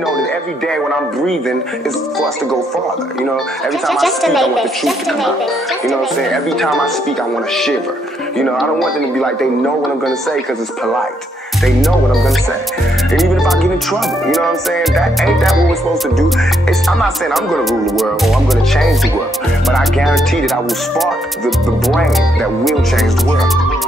know that every day when I'm breathing is for us to go farther. You know, every time I speak, I want the truth to come out. You know what I'm saying? Every time I speak, I want to shiver. You know, I don't want them to be like they know what I'm gonna say because it's polite. They know what I'm gonna say. And even if I get in trouble, you know what I'm saying? That ain't that what we're supposed to do. It's, I'm not saying I'm gonna rule the world or I'm gonna change the world, but I guarantee that I will spark the, the brain that will change the world.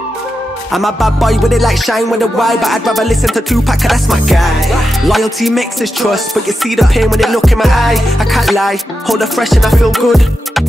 I'm a bad boy with it like Shyne with a Y, but I'd rather listen to Tupac, cause that's my guy. Loyalty makes us trust, but you see the pain when they look in my eye. I can't lie, hold it fresh and I feel good.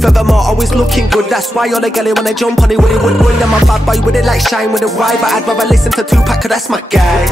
Furthermore, always looking good, that's why all the girls when they jump on it, would it would would. I'm a bad boy with it like Shyne with a Y, but I'd rather listen to Tupac, cause that's my guy.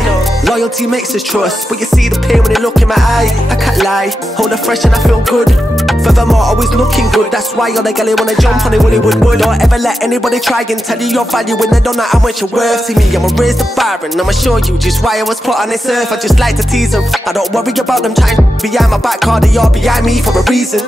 Loyalty makes us trust, but you see the pain when they look in my eye. I can't lie, hold it fresh and I feel good. Furthermore, always looking good. That's why all the girls wanna jump on it, would would. Don't ever let anybody try and tell you your value when they don't know how much you're worth. See me, I'ma raise the bar and I'ma show you just why I was put on this earth. I just like to tease them. I don't worry about them trying behind my back, or they all behind me for a reason.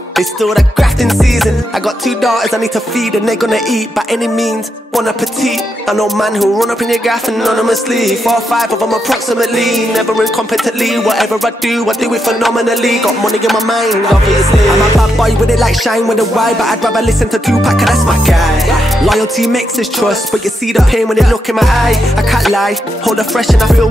It's still the grafting season. I got two daughters I need to feed and they're gonna eat by any means. Bon appetit. I know man who run up in your gaff anonymously. Four or five of them approximately. Never incompetently. Whatever I do, I do it phenomenally. Got money in my mind, obviously. I'm a bad boy with it like Shyne with a Y, but I'd rather listen to Tupac, cause that's my guy. Loyalty makes us trust, but you see the pain when they look in my eye. I lie, hold it fresh and I feel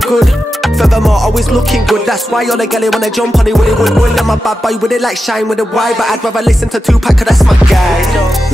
good. Furthermore, always looking good. That's why all the girls wanna jump on it, would it, would, would. I'm a bad boy with it like Shyne with a Y, but I'd rather listen to Tupac, cause that's my guy.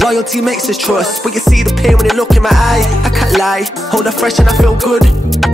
Loyalty makes us trust, but you see the pain when you look in my eye. I can't lie, hold it fresh and I feel good.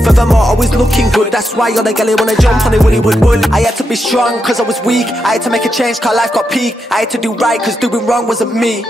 Furthermore, always looking good. That's why all the girls wanna jump on it, would it, would, would. I had to be strong, cause I was weak. I had to make a change, cause life got peak. I had to do right, cause doing wrong wasn't me.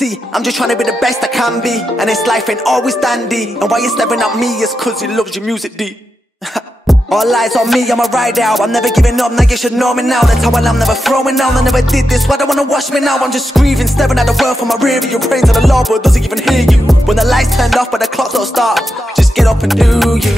See, I'm just trying to be the best I can be. And this life ain't always dandy. And why you staring at me is cause you loves your music deep. All eyes on me, I'm a ride out. I'm never giving up, now you should know me now. That's how I'm never throwing down. I never did this, why don't wanna watch me now? I'm just grieving, staring at the world from my rear view. Praying to the Lord, but doesn't even hear you. When the lights turned off, but the clock don't start. Just get up and do you.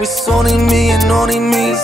It's only me and only me.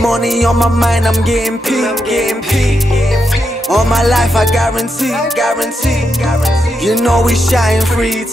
Money on my mind, I'm getting peak, getting peak. All my life I guarantee, guarantee, guarantee. You know we Shyne free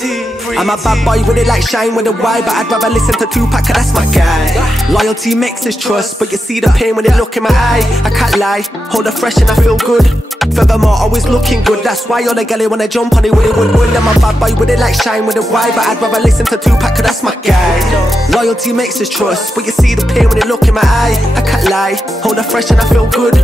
I'm a bad boy with it like shine with a Y, but I'd rather listen to Tupac, cause that's my guy. Loyalty makes us trust, but you see the pain when they look in my eye. I can't lie, hold it fresh and I feel good. Furthermore, always looking good. That's why all the girls wanna jump on it, would it, would. I'm a bad boy with it like Shyne with a Y, but I'd rather listen to Tupac, cause that's my guy. Loyalty makes us trust, but you see the pain when you look in my eye. I can't lie, hold it fresh and I feel good.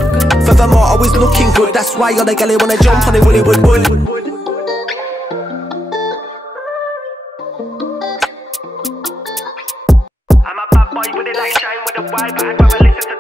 Furthermore, always looking good. That's why all the girls wanna jump on it, would it, would. I'm a bad boy with it like Shyne with a Y, but I'd rather listen to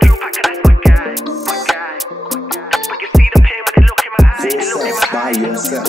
yourself.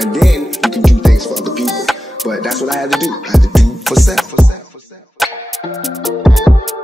And then you can do things for other people. But that's what I had to do. I had to do for self. For self, for self, for self.